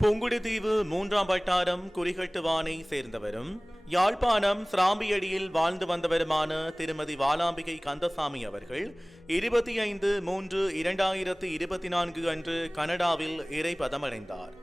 புங்குடுதீவு மூன்றாம் வட்டாரம் குறிகட்டுவானை சேர்ந்தவரும் யாழ்ப்பாணம் சிராம்பியடியில் வாழ்ந்து வந்தவருமான திருமதி வாலாம்பிகை கந்தசாமி அவர்கள் இருபத்தி ஐந்து மூன்று இரண்டாயிரத்து இருபத்தி நான்கு அன்று கனடாவில் இறைபதமடைந்தார்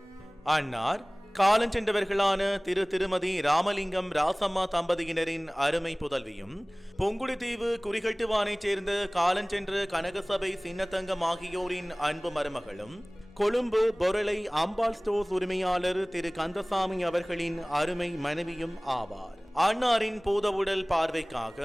அன்னார் காலஞ்சென்றவர்களான திரு திருமதி ராமலிங்கம் ராசம்மா தம்பதியினரின் அருமை புதல்வியும் பொங்குடித்தீவு குறிகட்டுவானைச் சேர்ந்த காலஞ்சென்ற கனகசபை சின்னத்தங்கம் ஆகியோரின் அன்பு மருமகளும் கொழும்பு பொருளை அம்பாள் ஸ்டோர்ஸ் உரிமையாளர் திரு கந்தசாமி அவர்களின் அருமை மனைவியும் ஆவார். அன்னாரின் பூதவுடல் பார்வைக்காக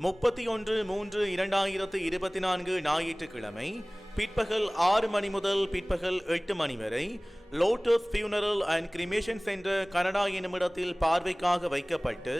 முப்பத்தி ஒன்று மூன்று இரண்டாயிரத்து இருபத்தி நான்கு ஞாயிற்றுக்கிழமை பிற்பகல் ஆறு மணி முதல் பிற்பகல் எட்டு மணி வரை Lotus Funeral and Cremation Centre Canada என்னுமிடத்தில் பார்வைக்காக வைக்கப்பட்டு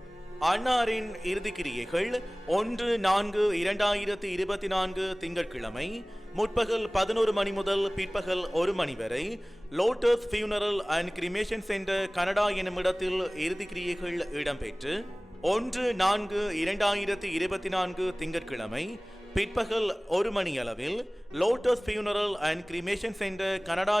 அன்னாரின் இறுதிக்கிரியைகள் ஒன்று நான்கு இரண்டாயிரத்து இருபத்தி நான்கு திங்கட்கிழமை முற்பகல் பதினோரு மணி முதல் பிற்பகல் ஒரு மணி வரை Lotus Funeral and Cremation Centre Canada என்னுமிடத்தில் இறுதிக்கிரியைகள் இடம்பெற்று ஒன்று நான்கு இரண்டாயிரத்தி இருபத்தி நான்கு திங்கட்கிழமை பிற்பகல் ஒரு மணி அளவில் Lotus Funeral and Cremation Centre Canada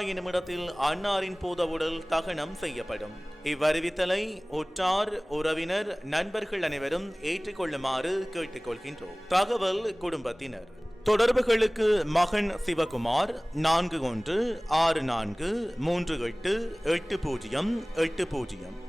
என்னுமிடத்தில் அன்னாரின் பூதவுடல் தகனம் செய்யப்படும். இவ்வறிவித்தலை உற்றார் உறவினர் நண்பர்கள் அனைவரும் ஏற்றுக்கொள்ளுமாறு கேட்டுக்கொள்கின்றோம். தகவல் குடும்பத்தினர். தொடர்புகளுக்கு மகன் சிவகுமார் நான்கு ஒன்று ஆறு நான்கு மூன்று எட்டு எட்டு பூஜ்ஜியம் எட்டு பூஜ்ஜியம்.